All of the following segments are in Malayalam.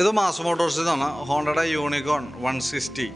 ഇത് മാസ് മോട്ടോഴ്സിൽ നിന്നാണ് ഹോണ്ടയുടെ unicorn one sixty.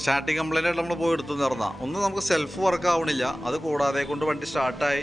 Starting complaint ആയിട്ട് നമ്മൾ പോയി എടുത്തു നിർന്ന ഒന്ന് നമുക്ക് സെൽഫ് വർക്ക് ആവണില്ല. അത് കൂടാതെ കൊണ്ട് വണ്ടി സ്റ്റാർട്ടായി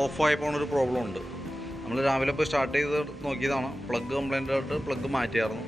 ഓഫായി പോകുന്ന ഒരു പ്രോബ്ലം ഉണ്ട്. നമ്മൾ രാവിലെ പോയി സ്റ്റാർട്ട് ചെയ്ത് നോക്കിയതാണ്. പ്ലഗ് കംപ്ലൈന്റ് ആയിട്ട് പ്ലഗ് മാറ്റിയായിരുന്നു.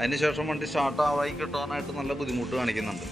അതിന് ശേഷം വണ്ടി സ്റ്റാർട്ട് ആവായി കിട്ടാനായിട്ട് നല്ല ബുദ്ധിമുട്ട് കാണിക്കുന്നുണ്ട്.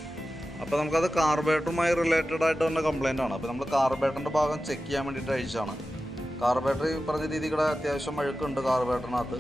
അപ്പോൾ നമുക്കത് കാർബേറ്ററുമായി റിലേറ്റഡ് ആയിട്ട് തന്നെ കംപ്ലൈന്റ് ആണ്. അപ്പോൾ നമ്മൾ കാർബേറ്ററിന്റെ ഭാഗം ചെക്ക് ചെയ്യാൻ വേണ്ടിയിട്ട് അയച്ചാണ് കാർബേറ്റർ ഈ പറഞ്ഞ രീതിയുടെ അത്യാവശ്യം അഴുക്കുണ്ട് കാർബേറ്ററിനകത്ത്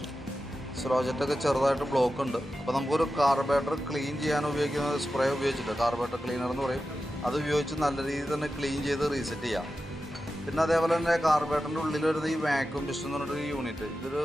സ്ലോജറ്റൊക്കെ ചെറുതായിട്ട് ബ്ലോക്ക് ഉണ്ട്. അപ്പോൾ നമുക്കൊരു കാർബേറ്റർ ക്ലീൻ ചെയ്യാൻ ഉപയോഗിക്കുന്ന സ്പ്രേ ഉപയോഗിച്ചിട്ട് കാർബേറ്റർ ക്ലീനർ എന്ന് പറയും. അത് ഉപയോഗിച്ച് നല്ല രീതിയിൽ തന്നെ ക്ലീൻ ചെയ്ത് റീസെറ്റ് ചെയ്യാം. പിന്നെ അതേപോലെ തന്നെ കാർബേറ്ററിന്റെ ഉള്ളിൽ വരുന്ന ഈ വാക്യൂം ബിസ്റ്റ് എന്ന് പറഞ്ഞൊരു യൂണിറ്റ് ഇതൊരു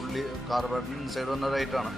ഉള്ളി കാർബേറ്ററിന്റെ ഇൻസൈഡ് വന്ന റേറ്റാണ്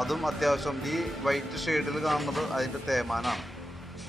അതും അത്യാവശ്യം ഈ വൈറ്റ് ഷെയ്ഡിൽ കാണുന്നത് അതിന്റെ തേമാനാണ്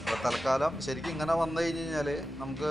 അപ്പോൾ തൽക്കാലം ശരിക്കും ഇങ്ങനെ വന്നു കഴിഞ്ഞ് കഴിഞ്ഞാൽ നമുക്ക്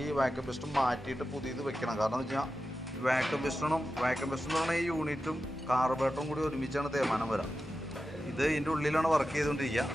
ഈ വാക്വം പിസ്റ്റൺ മാറ്റിയിട്ട് പുതിയത് വെക്കണം. കാരണം എന്ന് വെച്ചാൽ വാക്വം പിസ്റ്റണും വാക്വം പിസ്റ്റൺ എന്ന് പറഞ്ഞാൽ ഈ യൂണിറ്റും കാർബേറ്ററും കൂടി ഒരുമിച്ചാണ് തേമാനം വരാം. ഇത് ഇതിന്റെ ഉള്ളിലാണ് വർക്ക് ചെയ്തുകൊണ്ടിരിക്കുക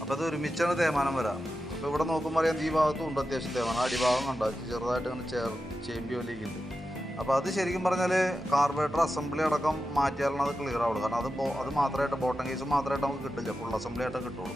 അപ്പോൾ അത് ഒരുമിച്ചാണ് തേമാനം വരാം. അപ്പോൾ ഇവിടെ നോക്കുമ്പോൾ അറിയാം ഈ ഭാഗത്തും ഉണ്ട് അത്യാവശ്യം തേമാനം അടിഭാഗം കണ്ടോ? ചെറുതായിട്ട് ഇങ്ങനെ ചേർ ചേമ്പി വലിക്കുന്നുണ്ട് അപ്പോൾ അത് ശരിക്കും പറഞ്ഞാൽ കാർബറേറ്റർ അസംബ്ലി അടക്കം മാറ്റിയാലാണ് അത് ക്ലിയർ ആവുള്ളൂ. കാരണം അത് അത് മാത്രമായിട്ട് ബോട്ടം കേസ് മാത്രമായിട്ട് നമുക്ക് കിട്ടില്ല. ഫുൾ അസംബ്ലി ആയിട്ട് കിട്ടുള്ളൂ.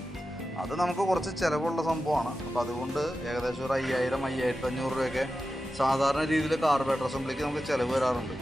അത് നമുക്ക് കുറച്ച് ചിലവുള്ള സംഭവമാണ്. അപ്പോൾ അതുകൊണ്ട് ഏകദേശം ഒരു അയ്യായിരം അയ്യായിരത്തി അഞ്ഞൂറ് രൂപയൊക്കെ സാധാരണ രീതിയിൽ കാർബറേറ്റർ അസംബ്ലിക്ക് നമുക്ക് ചിലവ് വരാറുണ്ട്.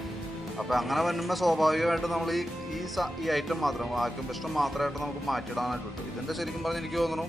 അപ്പോൾ അങ്ങനെ വരുമ്പോൾ സ്വാഭാവികമായിട്ട് നമ്മൾ ഈ ഈ ഈ ഐറ്റം മാത്രം പ്രശ്നം മാത്രമായിട്ട് നമുക്ക് മാറ്റിയിടാനായിട്ട് കിട്ടും ഇതിന്റെ ശരിക്കും പറഞ്ഞാൽ എനിക്ക് തോന്നുന്നു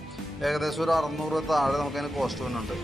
ഏകദേശം ഒരു അറുന്നൂറ് താഴെ നമുക്ക് അതിന് കോസ്റ്റ് വരുന്നുണ്ട്.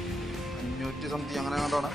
അഞ്ഞൂറ്റി സംതിങ് അങ്ങനെ കൊണ്ടാണ്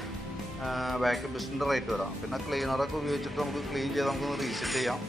വാക്യൂം പിസ്റ്റന്റെ റേറ്റ് വരാം. പിന്നെ ക്ലീനറൊക്കെ ഉപയോഗിച്ചിട്ട് നമുക്ക് ക്ലീൻ ചെയ്ത് നമുക്ക് റീസെറ്റ് ചെയ്യാം.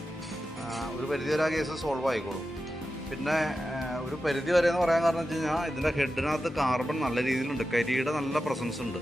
ഒരു പരിധി വരെ ആ കേസ് സോൾവ് ആയിക്കോളും. പിന്നെ ഒരു പരിധി വരെ എന്ന് പറയാൻ കാരണം വെച്ച് കഴിഞ്ഞാൽ ഇതിന്റെ ഹെഡിനകത്ത് കാർബൺ നല്ല രീതിയിലുണ്ട്. കരിയുടെ നല്ല പ്രസൻസ് ഉണ്ട്.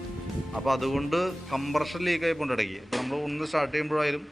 അപ്പോൾ അതുകൊണ്ട് കംപ്രഷൻ ലീക്ക് ആയി ഇടയ്ക്ക്. നമ്മൾ ഒന്ന് സ്റ്റാർട്ട് ചെയ്യുമ്പോഴായാലും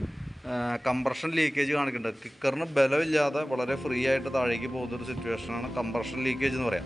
കംപ്രഷൻ ലീക്കേജ് കാണിക്കുന്നുണ്ട് കിക്കറിന് ബലമില്ലാതെ വളരെ ഫ്രീ ആയിട്ട് താഴേക്ക് പോകുന്ന ഒരു സിറ്റുവേഷനാണ് കംപ്രഷൻ ലീക്കേജ് എന്ന് പറയാം.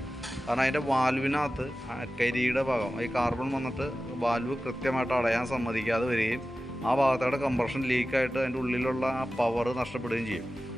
കാരണം അതിന്റെ വാൽവിനകത്ത് കരിയുടെ ഭാഗം ഈ കാർബൺ വന്നിട്ട് വാൽവ് കൃത്യമായിട്ട് അടയാൻ സമ്മതിക്കാതെ വരികയും ആ ഭാഗത്തൂടെ കംപ്രഷൻ ലീക്കായിട്ട് അതിന്റെ ഉള്ളിലുള്ള ആ പവർ നഷ്ടപ്പെടുകയും ചെയ്യും.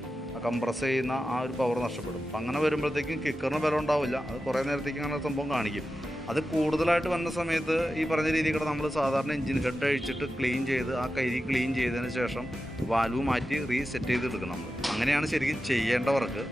കംപ്രസ് ചെയ്യുന്ന ആ ഒരു പവർ നഷ്ടപ്പെടും. അങ്ങനെ വരുമ്പോഴത്തേക്കും കിക്കറിന് ബലം ഉണ്ടാവില്ല. അത് കുറേ നേരത്തേക്ക് അങ്ങനെ സംഭവം കാണിക്കും. അത് കൂടുതലായിട്ട് വന്ന സമയത്ത് ഈ പറഞ്ഞ രീതിയിൽ നമ്മൾ സാധാരണ എഞ്ചിൻ ഹെഡ് അഴിച്ചിട്ട് ക്ലീൻ ചെയ്ത് ആ കരി ക്ലീൻ ചെയ്തതിന് ശേഷം വാൽവ് മാറ്റി റീസെറ്റ് ചെയ്ത് എടുക്കണം നമ്മൾ അങ്ങനെയാണ് ശരിക്കും ചെയ്യേണ്ട വർക്ക്.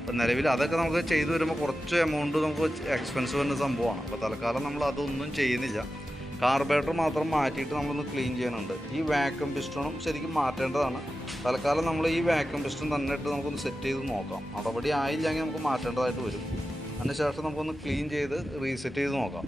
അപ്പം നിലവിൽ അതൊക്കെ നമുക്ക് ചെയ്തു വരുമ്പോൾ കുറച്ച് എമൗണ്ട് നമുക്ക് എക്സ്പെൻസ് വരുന്ന സംഭവമാണ്. അപ്പോൾ തൽക്കാലം നമ്മൾ അതൊന്നും ചെയ്യുന്നില്ല. കാർബേറ്റർ മാത്രം മാറ്റിയിട്ട് നമ്മളൊന്ന് ക്ലീൻ ചെയ്യാനുണ്ട്. ഈ വാക്യൂം പിസ്റ്റണും ശരിക്കും മാറ്റേണ്ടതാണ്. തൽക്കാലം നമ്മൾ ഈ വാക്യൂം പിസ്റ്റൺ തന്നെ ഇട്ട് നമുക്കൊന്ന് സെറ്റ് ചെയ്ത് നോക്കാം. നടപടി ആയില്ലെങ്കിൽ നമുക്ക് മാറ്റേണ്ടതായിട്ട് വരും. അതിന് ശേഷം നമുക്കൊന്ന് ക്ലീൻ ചെയ്ത് റീസെറ്റ് ചെയ്ത് നോക്കാം.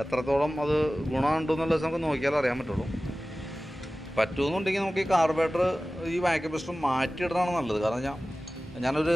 എത്രത്തോളം അത് ഗുണമുണ്ടെന്നുള്ളത് നമുക്ക് നോക്കിയാൽ അറിയാൻ പറ്റുള്ളൂ. പറ്റുമെന്നുണ്ടെങ്കിൽ നമുക്ക് ഈ കാർബേറ്റർ ഈ വാക്യൂം പിസ്റ്റർ മാറ്റിയിടണമാണ് നല്ലത്. കാരണം ഞാൻ ഞാനൊരു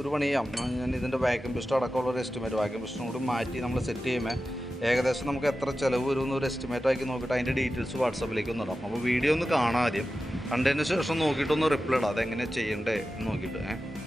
ഒരു പണി ചെയ്യാം. ഞാൻ ഇതിന്റെ വാക്യൂം പിസ്റ്റർ അടക്കമുള്ള ഒരു എസ്റ്റിമേറ്റ് വാക്യൂം പിസ്റ്റൺ കൂടി മാറ്റി നമ്മൾ സെറ്റ് ചെയ്യുമ്പോൾ ഏകദേശം നമുക്ക് എത്ര ചിലവ് വരും എന്നൊരു എസ്റ്റിമേറ്റ് ആക്കി നോക്കിയിട്ട് അതിന്റെ ഡീറ്റെയിൽസ് വാട്സപ്പിലേക്ക് ഒന്ന് ഇടാം. അപ്പോൾ വീഡിയോ ഒന്ന് കാണാം ആദ്യം. കണ്ടതിന് ശേഷം നോക്കിയിട്ടൊന്ന് റിപ്ലൈ ഇടാം. അതെങ്ങനെയാണ് ചെയ്യണ്ടേ എന്ന് നോക്കിയിട്ട് ഏ.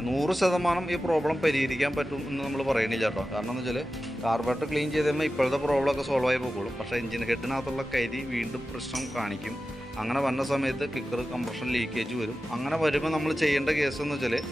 നൂറ് ശതമാനം ഈ പ്രോബ്ലം പരിഹരിക്കാൻ പറ്റും എന്ന് നമ്മൾ പറയണില്ല കേട്ടോ. കാരണം എന്ന് വെച്ചാൽ കാർബറേറ്റർ ക്ലീൻ ചെയ്ത് കഴിയുമ്പോൾ ഇപ്പോഴത്തെ പ്രോബ്ലം ഒക്കെ സോൾവ് ആയി പോകുള്ളൂ പക്ഷേ എഞ്ചിൻ ഹെഡിനകത്തുള്ള കരി വീണ്ടും പ്രശ്നം കാണിക്കും. അങ്ങനെ വന്ന സമയത്ത് കിക്കർ കംപ്രഷൻ ലീക്കേജ് വരും. അങ്ങനെ വരുമ്പോൾ നമ്മൾ ചെയ്യേണ്ട കേസ് എന്ന് വെച്ചാൽ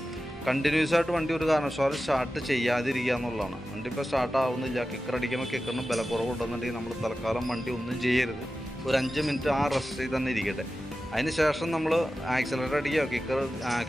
കണ്ടിന്യൂസ് ആയിട്ട് വണ്ടി ഒരു കാരണവശാലും സ്റ്റാർട്ട് ചെയ്യാതിരിക്കുക എന്നുള്ളതാണ്. വണ്ടി ഇപ്പോൾ സ്റ്റാർട്ട് ആവുന്നില്ല. കിക്കർ അടിക്കുമ്പോൾ കിക്കറിന് ബലക്കുറവുണ്ടെന്നുണ്ടെങ്കിൽ നമ്മൾ തൽക്കാലം വണ്ടി ഒന്നും ചെയ്യരുത്. ഒരു അഞ്ച് മിനിറ്റ് ആ റെസ്റ്റിൽ തന്നെ ഇരിക്കട്ടെ. അതിന് ശേഷം നമ്മൾ ആക്സിലേറ്റർ അടിക്കുകയോ കിക്കർ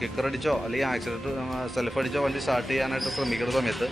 കിക്കർ അടിച്ചോ അല്ലെങ്കിൽ ആക്സിലേറ്റർ സെൽഫ് അടിച്ചോ വണ്ടി സ്റ്റാർട്ട് ചെയ്യാനായിട്ട് ശ്രമിക്കുന്ന സമയത്ത്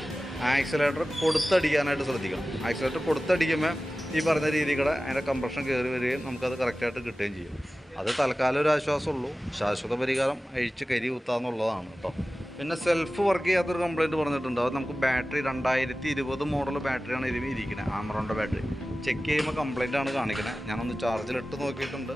ആക്സിലേറ്റർ കൊടുത്തടിക്കാനായിട്ട് ശ്രദ്ധിക്കണം. ആക്സിലേറ്റർ കൊടുത്തടിക്കുമ്പോൾ ഈ പറഞ്ഞ രീതികളെ അതിന്റെ കംപ്രഷൻ കയറി വരികയും നമുക്കത് കറക്റ്റായിട്ട് കിട്ടുകയും ചെയ്യും. അത് തൽക്കാലം ഒരു ആശ്വാസമുള്ളൂ. ശാശ്വത പരിഹാരം അഴിച്ച് കരി കുത്താന്നുള്ളതാണ് കേട്ടോ പിന്നെ സെൽഫ് വർക്ക് ചെയ്യാത്തൊരു കംപ്ലയിന്റ് പറഞ്ഞിട്ടുണ്ട്. അത് നമുക്ക് ബാറ്ററി രണ്ടായിരത്തി ഇരുപത് മോഡൽ ബാറ്ററിയാണ് ഇതിൽ ഇരിക്കുന്നത് ആമറോണിന്റെ ബാറ്ററി ചെക്ക് ചെയ്യുമ്പോൾ കംപ്ലയിന്റ് ആണ് കാണിക്കുന്നത് ഞാനൊന്ന് ചാർജിലിട്ട് നോക്കിയിട്ടുണ്ട്.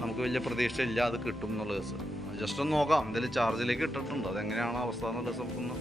നമുക്ക് വലിയ പ്രതീക്ഷയില്ല അത് കിട്ടും എന്നുള്ള കേസ് ജസ്റ്റ് ഒന്ന് നോക്കാം. എന്തെങ്കിലും ചാർജിലേക്ക് ഇട്ടിട്ടുണ്ട്. അതെങ്ങനെയാണ് അവസ്ഥ എന്നുള്ള ദിവസം നമുക്കൊന്ന്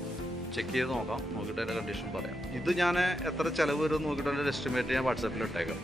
ചെക്ക് ചെയ്ത് നോക്കാം. നോക്കിയിട്ട് അതിന്റെ കണ്ടീഷൻ പറയാം. ഇത് ഞാൻ എത്ര ചിലവ് വരും നോക്കിയിട്ട് അതിന്റെ എസ്റ്റിമേറ്റ് ഞാൻ വാട്സാപ്പിൽ ഇട്ടേക്കാം.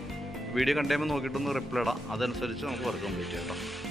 വീഡിയോ കണ്ടുമ്പോൾ നോക്കിയിട്ടൊന്ന് റിപ്ലൈ ഇടാം. അതനുസരിച്ച് നമുക്ക് വർക്ക് കംപ്ലീറ്റ് ചെയ്യാം കേട്ടോ